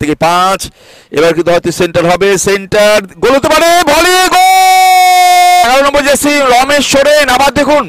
থেকে পাঁচ। এবার কিন্তু হয়তো সেন্টার হবে, সেন্টার গোল হতে মানে, পারে ভলি গোল! এগারো নম্বর জার্সি, রমেশ সোরেন আবার দেখুন।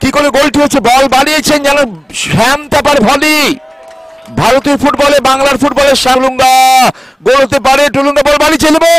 কি করে গোলটি হচ্ছে, বল বাড়িয়েছেন যেন শ্যাম তাপার ভলি। ভারতীয় ফুটবলে, বাংলার ফুটবলে শ্যামলুঙ্গা গোল হতে পারে, টুলুঙ্গা বল বাড়িয়েছেন এবং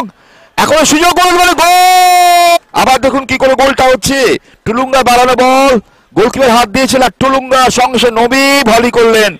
এখনও সুযোগ গোল পারে গোল! আবার দেখুন কি করে গোলটা হচ্ছে, টুলুঙ্গা বাড়ানো বল। গোলকিপার হাত দিয়েছিল আর টুলুঙ্গা সঙ্গে সঙ্গে নবী ভলি করলেন।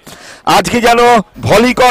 আজকে যেন ভলি কর